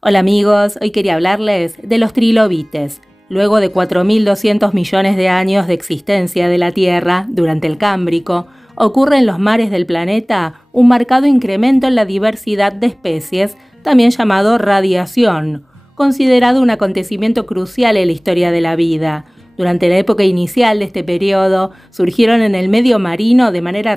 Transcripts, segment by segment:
Hola amigos, hoy quería hablarles de los trilobites. Luego de 4.200 millones de años de existencia de la Tierra durante el Cámbrico, ocurre en los mares del planeta un marcado incremento en la diversidad de especies, también llamado radiación, considerado un acontecimiento crucial en la historia de la vida. Durante la época inicial de este periodo, surgieron en el medio marino de manera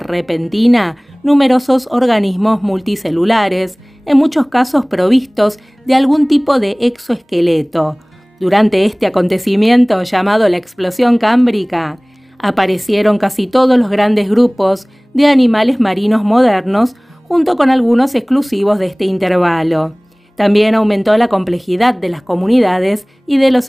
repentina numerosos organismos multicelulares, en muchos casos provistos de algún tipo de exoesqueleto. Durante este acontecimiento llamado la explosión cámbrica, aparecieron casi todos los grandes grupos de animales marinos modernos, junto con algunos exclusivos de este intervalo. También aumentó la complejidad de las comunidades y de los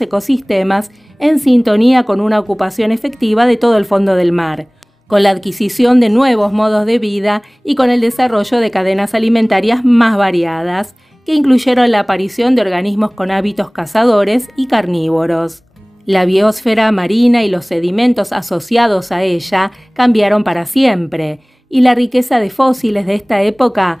ecosistemas en sintonía con una ocupación efectiva de todo el fondo del mar, con la adquisición de nuevos modos de vida y con el desarrollo de cadenas alimentarias más variadas, que incluyeron la aparición de organismos con hábitos cazadores y carnívoros. La biosfera marina y los sedimentos asociados a ella cambiaron para siempre, y la riqueza de fósiles de esta época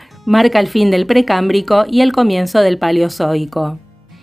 marca el fin del precámbrico y el comienzo del paleozoico.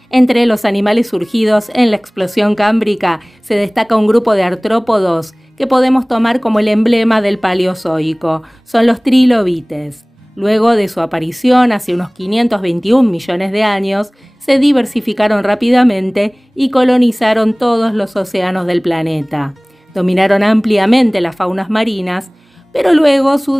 Entre los animales surgidos en la explosión cámbrica se destaca un grupo de artrópodos que podemos tomar como el emblema del Paleozoico, son los trilobites. Luego de su aparición hace unos 521 millones de años, se diversificaron rápidamente y colonizaron todos los océanos del planeta. Dominaron ampliamente las faunas marinas, pero luego su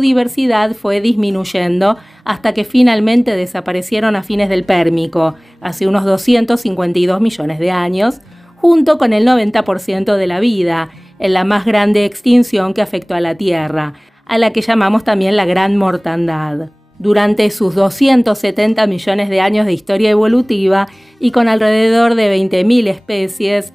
diversidad fue disminuyendo hasta que finalmente desaparecieron a fines del Pérmico, hace unos 252 millones de años, junto con el 90% de la vida, en la más grande extinción que afectó a la Tierra, a la que llamamos también la Gran Mortandad. Durante sus 270 millones de años de historia evolutiva y con alrededor de 20.000 especies,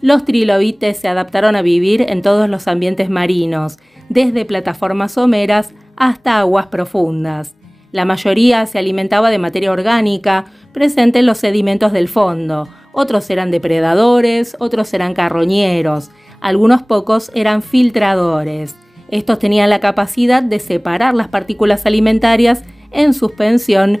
los trilobites se adaptaron a vivir en todos los ambientes marinos, desde plataformas someras hasta aguas profundas. La mayoría se alimentaba de materia orgánica presente en los sedimentos del fondo, otros eran depredadores, otros eran carroñeros, algunos pocos eran filtradores. Estos tenían la capacidad de separar las partículas alimentarias en suspensión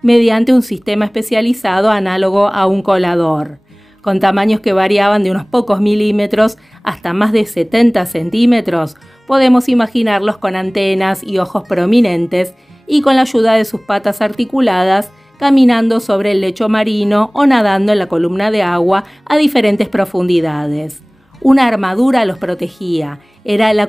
mediante un sistema especializado análogo a un colador. Con tamaños que variaban de unos pocos milímetros hasta más de 70 centímetros, podemos imaginarlos con antenas y ojos prominentes y con la ayuda de sus patas articuladas caminando sobre el lecho marino o nadando en la columna de agua a diferentes profundidades. Una armadura los protegía, era la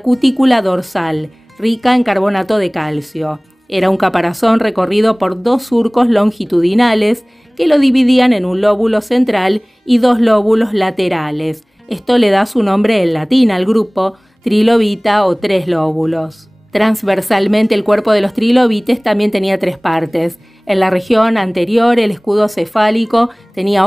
cutícula dorsal, rica en carbonato de calcio. Era un caparazón recorrido por dos surcos longitudinales que lo dividían en un lóbulo central y dos lóbulos laterales. Esto le da su nombre en latín al grupo, trilobita o tres lóbulos. Transversalmente el cuerpo de los trilobites también tenía tres partes. En la región anterior el escudo cefálico tenía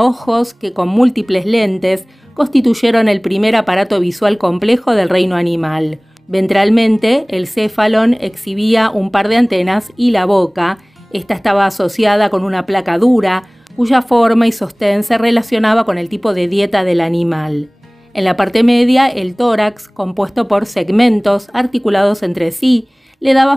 ojos que con múltiples lentes constituyeron el primer aparato visual complejo del reino animal. Ventralmente, el céfalon exhibía un par de antenas y la boca. Esta estaba asociada con una placa dura, cuya forma y sostén se relacionaba con el tipo de dieta del animal. En la parte media, el tórax, compuesto por segmentos articulados entre sí, le daba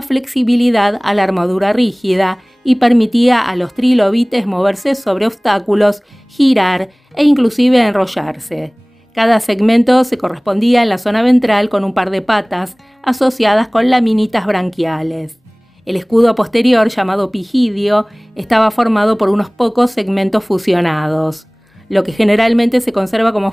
flexibilidad a la armadura rígida y permitía a los trilobites moverse sobre obstáculos, girar e inclusive enrollarse. Cada segmento se correspondía en la zona ventral con un par de patas asociadas con laminitas branquiales. El escudo posterior, llamado pigidio, estaba formado por unos pocos segmentos fusionados. Lo que generalmente se conserva como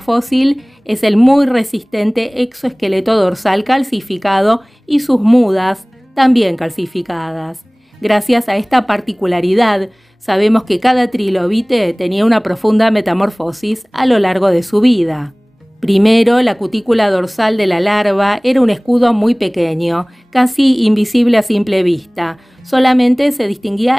fósil es el muy resistente exoesqueleto dorsal calcificado y sus mudas, también calcificadas. Gracias a esta particularidad, sabemos que cada trilobite tenía una profunda metamorfosis a lo largo de su vida. Primero, la cutícula dorsal de la larva era un escudo muy pequeño, casi invisible a simple vista. Solamente se distinguía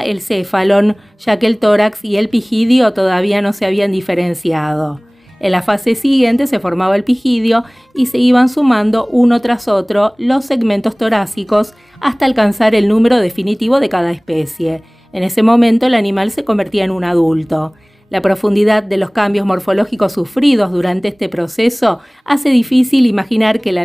el céfalon, ya que el tórax y el pigidio todavía no se habían diferenciado. En la fase siguiente se formaba el pigidio y se iban sumando uno tras otro los segmentos torácicos hasta alcanzar el número definitivo de cada especie. En ese momento el animal se convertía en un adulto. La profundidad de los cambios morfológicos sufridos durante este proceso hace difícil imaginar que la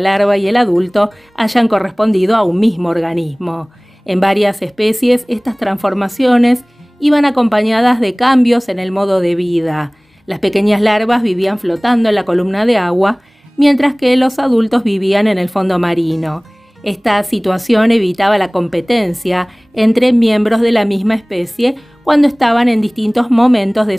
larva y el adulto hayan correspondido a un mismo organismo. En varias especies estas transformaciones iban acompañadas de cambios en el modo de vida. Las pequeñas larvas vivían flotando en la columna de agua, mientras que los adultos vivían en el fondo marino. Esta situación evitaba la competencia entre miembros de la misma especie cuando estaban en distintos momentos de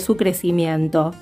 su crecimiento.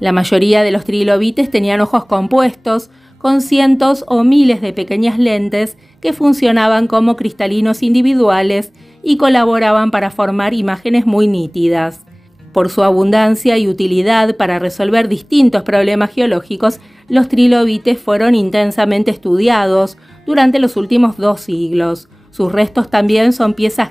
La mayoría de los trilobites tenían ojos compuestos, con cientos o miles de pequeñas lentes que funcionaban como cristalinos individuales y colaboraban para formar imágenes muy nítidas. Por su abundancia y utilidad para resolver distintos problemas geológicos, los trilobites fueron intensamente estudiados durante los últimos dos siglos. Sus restos también son piezas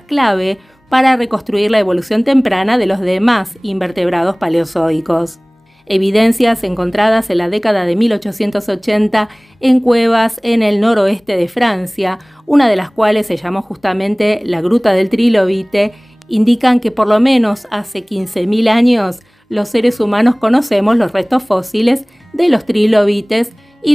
clave para reconstruir la evolución temprana de los demás invertebrados paleozoicos evidencias encontradas en la década de 1880 en cuevas en el noroeste de Francia, una de las cuales se llamó justamente la Gruta del Trilobite, indican que por lo menos hace 15.000 años los seres humanos conocemos los restos fósiles de los trilobites y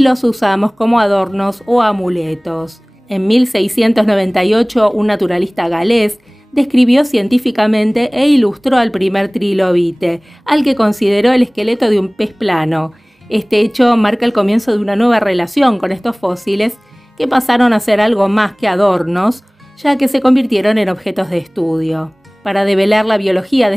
los usamos como adornos o amuletos. En 1698, un naturalista galés describió científicamente e ilustró al primer trilobite, al que consideró el esqueleto de un pez plano. Este hecho marca el comienzo de una nueva relación con estos fósiles que pasaron a ser algo más que adornos, ya que se convirtieron en objetos de estudio. Para develar la biología de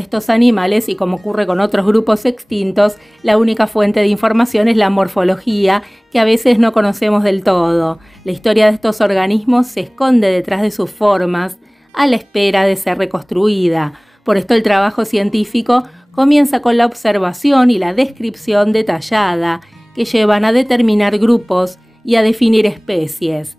estos animales y como ocurre con otros grupos extintos, la única fuente de información es la morfología, que a veces no conocemos del todo. La historia de estos organismos se esconde detrás de sus formas, a la espera de ser reconstruida. Por esto el trabajo científico comienza con la observación y la descripción detallada, que llevan a determinar grupos y a definir especies.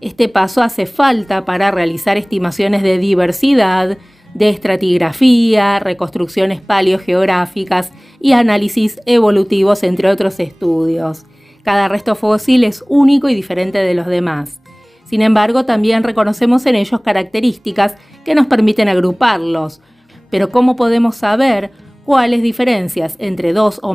Este paso hace falta para realizar estimaciones de diversidad, de estratigrafía, reconstrucciones paleogeográficas y análisis evolutivos, entre otros estudios. Cada resto fósil es único y diferente de los demás. Sin embargo, también reconocemos en ellos características que nos permiten agruparlos. Pero ¿cómo podemos saber cuáles diferencias entre dos o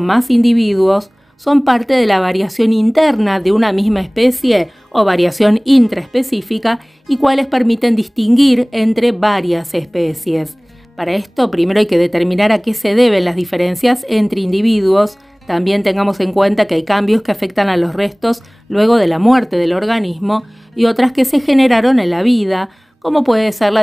más individuos son parte de la variación interna de una misma especie o variación intraespecífica y cuáles permiten distinguir entre varias especies? Para esto, primero hay que determinar a qué se deben las diferencias entre individuos, también tengamos en cuenta que hay cambios que afectan a los restos luego de la muerte del organismo y otras que se generaron en la vida, como puede ser la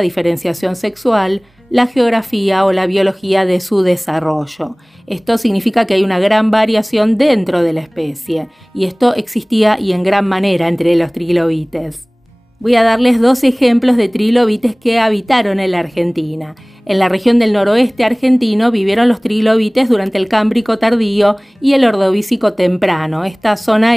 diferenciación sexual, la geografía o la biología de su desarrollo. Esto significa que hay una gran variación dentro de la especie, y esto existía y en gran manera entre los trilobites. Voy a darles dos ejemplos de trilobites que habitaron en la Argentina. En la región del noroeste argentino vivieron los trilobites durante el Cámbrico tardío y el Ordovícico temprano. Esta zona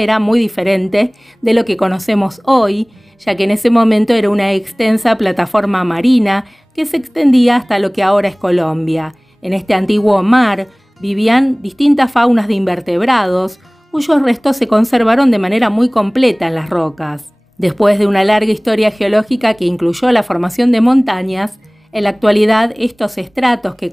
era muy diferente de lo que conocemos hoy, ya que en ese momento era una extensa plataforma marina que se extendía hasta lo que ahora es Colombia. En este antiguo mar vivían distintas faunas de invertebrados, cuyos restos se conservaron de manera muy completa en las rocas. Después de una larga historia geológica que incluyó la formación de montañas, en la actualidad, estos estratos que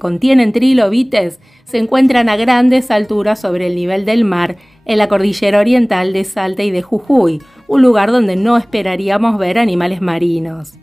contienen trilobites se encuentran a grandes alturas sobre el nivel del mar en la cordillera oriental de Salta y de Jujuy, un lugar donde no esperaríamos ver animales marinos.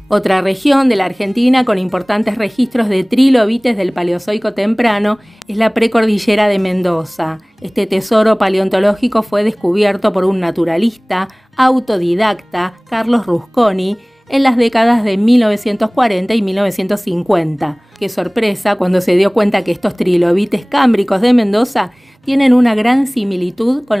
Otra región de la Argentina con importantes registros de trilobites del Paleozoico temprano es la precordillera de Mendoza. Este tesoro paleontológico fue descubierto por un naturalista autodidacta, Carlos Rusconi, en las décadas de 1940 y 1950. Qué sorpresa cuando se dio cuenta que estos trilobites cámbricos de Mendoza tienen una gran similitud con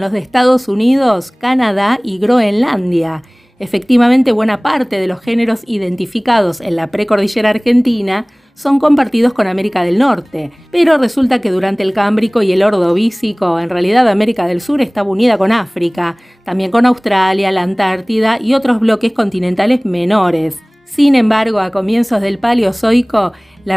los de Estados Unidos, Canadá y Groenlandia. Efectivamente, buena parte de los géneros identificados en la precordillera argentina son compartidos con América del Norte, pero resulta que durante el Cámbrico y el Ordovícico, en realidad América del Sur estaba unida con África, también con Australia, la Antártida y otros bloques continentales menores. Sin embargo, a comienzos del Paleozoico, la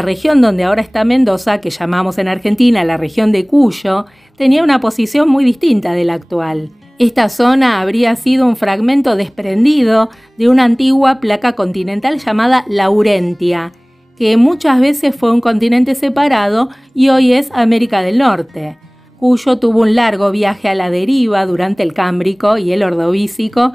región donde ahora está Mendoza, que llamamos en Argentina la región de Cuyo, tenía una posición muy distinta de la actual. Esta zona habría sido un fragmento desprendido de una antigua placa continental llamada Laurentia, que muchas veces fue un continente separado y hoy es América del Norte. Cuyo tuvo un largo viaje a la deriva durante el Cámbrico y el Ordovícico,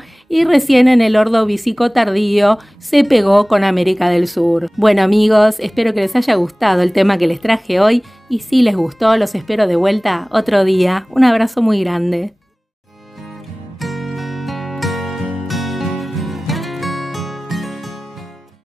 y recién en el Ordovícico tardío se pegó con América del Sur. Bueno amigos, espero que les haya gustado el tema que les traje hoy, y si les gustó, los espero de vuelta otro día. Un abrazo muy grande.